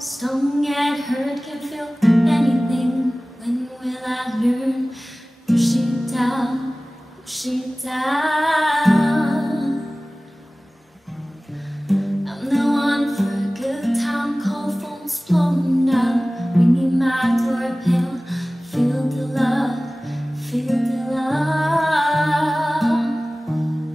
Stung and hurt can feel.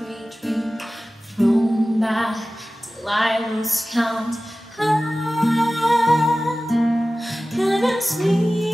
every dream thrown back till I lose count. Oh, goodness sleep?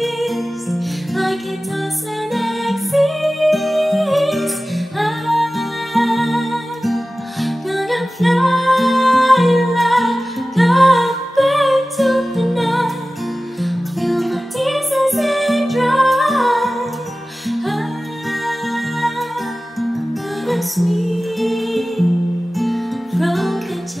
And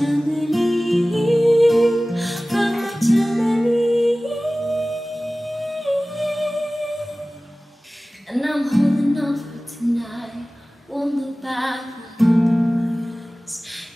I'm holding on for tonight. Won't look back.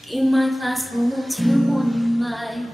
Keep my class full of turmoil in life.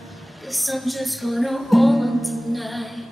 Guess I'm just gonna hold on tonight.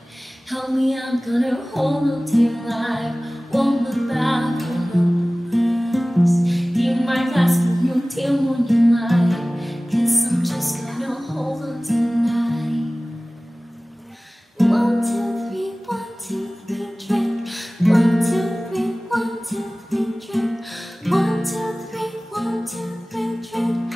Help me, I'm gonna hold on till life. Won't look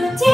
good.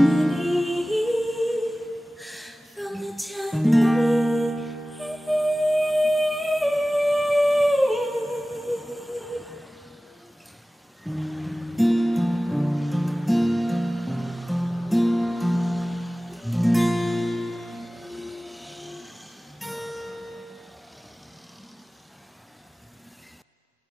me